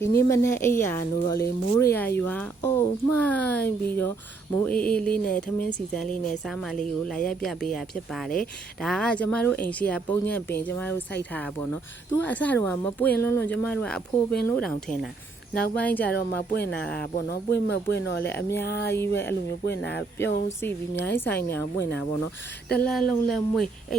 ဒီနေ့မနေ့အိယာနိုးတော့လေမိုးရရရွာအုံမှိုင်းပြီးတော့မိုးအေးအေးလေးနဲ့ထမင်းစီစမ်းလေးနဲ့စားမလေးကိုလာရက်ပြပေးရဖြစ်ပါတယ်ဒါကကျမတို့အိမ်ရှိကပုံညံ့ပင်ကျမတို့စိုက်ထားတာပေါ့နော်သူကအစတော့မပွင့်လွန်းလွန်းကျမတို့ကအဖိုးပင်လို့တောင်ထင်တာ နောက်ပိုင်းကျတော့မှပွင့်လာတာပေါ့နော်ပွင့်မပွင့်တော့လဲအများကြီးပဲအဲ့လိုမျိုးပွင့်တာပြုံးစီပြီးအများကြီးဆိုင်နေအောင်ပွင့်တာပေါ့နော်တလန်းလုံးလဲမွေအိ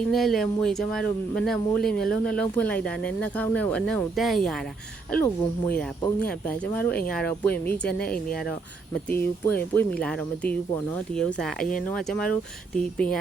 မ်နဲ့လဲမွေကျမတို့မနဲ့မိုးလေးမျိုးလုံးနှလုံးဖွင့်လိုက်တာနဲ့နှာခေါင်းထဲကိုအနံ့ကိုတန့်ရတာအဲ့လိုကိုမွေတာပုံညံ့ပန်းကျမတို့အိမ်ကတော့ပွင့်ပြီကျန်တဲ့အိမ်တွေကတော့မတီးဘူးပွင့်ပွင့်ပြီလားတော့မတီးဘူးပေါ့နော်ဒီဥစ္စာအရင်တော့ကျမတို့ဒီပင်က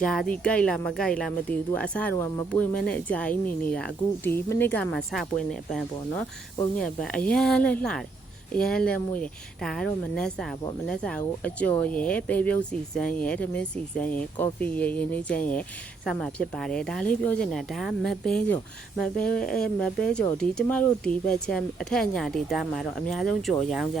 ယာဒီကြိုက်လားမကြိုက်လားမသိဘူးသူကအစတော့မပွင့်မဲနဲ့အကြာကြီးနေနေတာအခုဒီမိနစ်ကမှစပွင့်တဲ့အပန်းပေါ့နော်ပုံညက်ပန်းအရန်လဲလှတယ် အရန်လဲမွေးတယ်ဒါကတော့မနက်စာပေါ့မနက်စာကိုအကျော်ရယ်ပဲပြုတ်စီစမ်းရယ်ဓမင်းစီစမ်းရယ်ကော်ဖီရယ်ရင်းနှီးချမ်းရယ်စမှဖြစ်ပါတယ်ဒါလေးပြောချင်တာဒါကမတ်ပဲကျော်မတ်ပဲအဲမတ်ပဲကျော်ဒီကျမတို့ဒီဘက်ချမ်းအထက်ညာဒေတာမှာတော့အများဆုံးကျော်ရောင်းကြ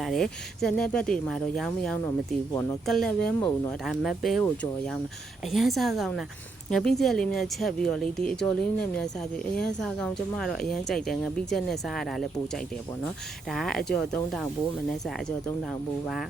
တယ်ကျန်တဲ့ဘက်တွေမှာတော့ရောင်းမရောင်းတော့မသိဘူးပေါ့နော်ကလပ်ပဲမဟုတ်တော့ဒါမတ်ပဲကိုကျော်ရောင်းတာအရန်စားကောင်းတာငပိချက်လေးများချက်ပြီးတော့လေဒီအကျော်လေးနဲ့များစားပြီးအရန်စားကောင်းကျမတော့အရန်ကြိုက်တယ်ငပိချက်နဲ့စားရတာလည်းပိုကြိုက်တယ်ပေါ့နော်ဒါကအကျော်3000ဘိုးမနက်စာအကျော်3000ဘိုးပါ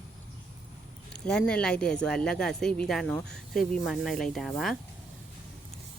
လက်နဲ့လိုက်တယ်ဆိုတာလက်ကစိတ်ပြီးသားနော်စိတ်ပြီးမှနှိုက်လိုက်တာပါ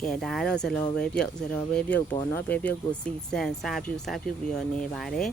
ကဲဒါကတော့ဇလော်ပဲပြုတ်ဇလော်ပဲပြုတ်ပေါ့နော်ပဲပြုတ်ကိုစီစမ်းစားဖြူစားဖြူပြီးတော့နေပါတယ်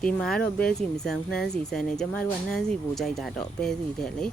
ဒီမှာတော့ပဲစီမစမ်းနှမ်းစီစမ်းနေကျမတို့ကနှမ်းစီပိုကြိုက်တာတော့ပဲစီတဲ့လေ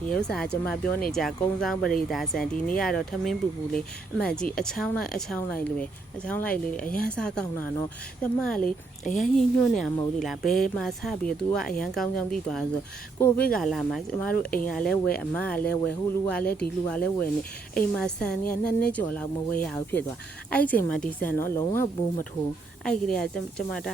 ဒီဥစ္စာကျွန်မပြောနေကြကုန်းဆောင်ပရိဒါဆန်ဒီနေ့ကတော့ထမင်းပူပူလေးအမှန်ကြီးအချောင်းလိုက်အချောင်းလိုက်လွယ်အချောင်းလိုက်လေးအရန်စားကောင်းတာနော်ကျွန်မလေးအရန်ညှိညွှန်းနေရမဟုတ်လေလားဘယ်မှာစပြီးသူကအရန်ကောင်းကောင်းသိသွားဆိုကိုဗစ်ကလာမှာကျွန်မတို့အိမ်ကလည်းဝယ်အမကလည်းဝယ်ဟိုလူကလည်းဒီလူကလည်းဝယ်နေအိမ်မှာဆန်နေနှစ်နှစ်ကျော်လောက်မဝယ်ရဘူးဖြစ်သွားအဲ့ဒီချိန်မှာဒီဆန်တော့လုံးဝဘိုးမထိုးအဲ့ဒီကလေးကကျွန်မတ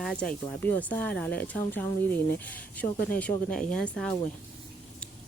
အားကြိုက်သွားပြီးတော့စားရတာလည်းအချောင်းချောင်းလေးတွေနဲ့ရှော့ကနေရှော့ကနေအရန်စားဝင်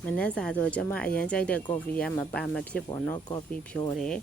မနေ့စာဆိုကျမအရင်ကြိုက်တဲ့ကော်ဖီကမပါမဖြစ်ပေါ့နော်ကော်ဖီဖြောတယ်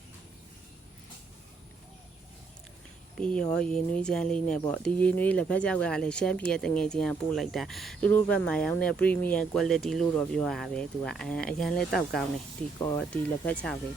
ပြီးရောရေနွေးချမ်းလေးနဲ့ပေါ့ဒီရေနွေးလက်ဖက်ကြောက်ကလည်းရှမ်းပြည်ရဲ့တငယ်ချင်းကပို့လိုက်တာသူတို့ဘက်မှာရောင်းတဲ့ premium quality လို့တော့ပြောတာပဲသူကအရန်အရန်လဲတောက်ကောင်းတယ်ဒီကောဒီလက်ဖက်ချောက်လေး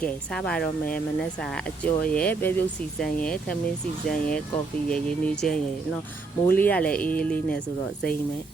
ကဲစားပါတော့မယ်မနက်စာအကျော်ရဲ့ပဲပြုတ်စီစံရဲ့ထမင်းစီစံရဲ့ကော်ဖီရဲ့ရေနွေးချမ်းရဲ့နော်မိုးလေးကလည်းအေးအေးလေးနဲ့ဆိုတော့စိမ့်မယ်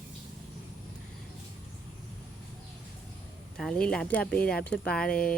ဒါလေးလာပြပေးတာဖြစ်ပါတယ်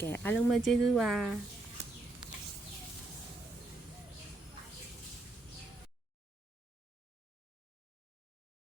ကဲအားလုံးပဲကျေးဇူးပါ